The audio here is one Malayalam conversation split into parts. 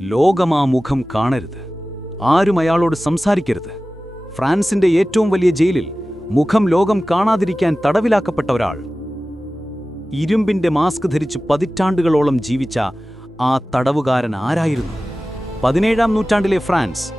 ലോകമാ മുഖം കാണരുത്. ആരും അയാളോട് സംസാരിക്കരുത്. ഫ്രാൻസിന്റെ ഏറ്റവും വലിയ ജയിലിൽ മുഖം ലോകം കാണാതിരിക്കാൻ തടവിലാക്കപ്പെട്ട ഒരാൾ. ഇരുമ്പിന്റെ മാസ്ക് ധരിച്ച് പതിറ്റാണ്ടുകളോളം ജീവിച്ച ആ തടവുകാരൻ ആരായിരുന്നു? പതിനേഴാം നൂറ്റാണ്ടിലെ ഫ്രാൻസ്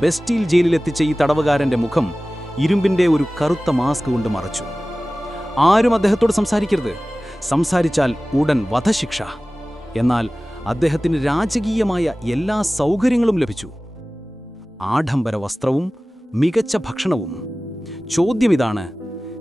ബെസ്റ്റീൽ ജയിലിലെത്തിച്ച ഈ തടവുകാരന്റെ മുഖം ഇരുമ്പിന്റെ ഒരു കറുത്ത മാസ്ക് കൊണ്ട് മറച്ചു. ആരും അദ്ദേഹത്തോട് സംസാരിക്കരുത്. സംസാരിച്ചാൽ ഉടൻ വധശിക്ഷ. എന്നാൽ അദ്ദേഹത്തിന് രാജകീയമായ എല്ലാ സൗകര്യങ്ങളും ലഭിച്ചു. ആഡംബര വസ്ത്രവും മികച്ച ഭക്ഷണവും. ചോദ്യം ഇതാണ്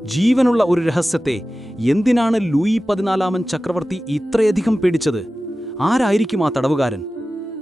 ജീവനുള്ള ഒരു രഹസ്യത്തെ എന്തിനാണ് ലൂയി പതിനാലാമൻ ചക്രവർത്തി ഇത്രയധികം പേടിച്ചത്? ആരായിരിക്കും ആ തടവുകാരൻ?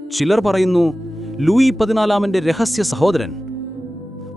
ചിലർ പറയുന്നു ലൂയി പതിനാലാമന്റെ രഹസ്യ സഹോദരൻ.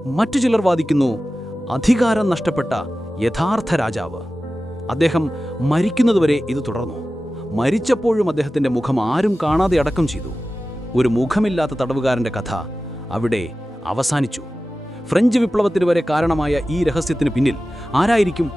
മറ്റു ചിലർ വാദിക്കുന്നു അധികാരം നഷ്ടപ്പെട്ട യഥാർത്ഥ രാജാവ്. അദ്ദേഹം മരിക്കുന്നതുവരെ ഇത് തുടർന്നു. മരിച്ചപ്പോഴും അദ്ദേഹത്തിന്റെ മുഖം ആരും കാണാതെ അടക്കം ചെയ്തു. ഒരു മുഖമില്ലാത്ത തടവുകാരന്റെ കഥ അവിടെ അവസാനിച്ചു. ഫ്രഞ്ച് വിപ്ലവത്തിന് വരെ കാരണമായ ഈ രഹസ്യത്തിന് പിന്നിൽ ആരായിരിക്കും?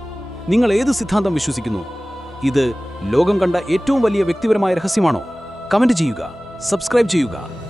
നിങ്ങൾ ഏത് സിദ്ധാന്തം വിശ്വസിക്കുന്നു? ഇത് ലോകം കണ്ട ഏറ്റവും വലിയ വ്യക്തിപരമായ രഹസ്യമാണോ? കമന്റ് ചെയ്യുക സബ്സ്ക്രൈബ് ചെയ്യുക.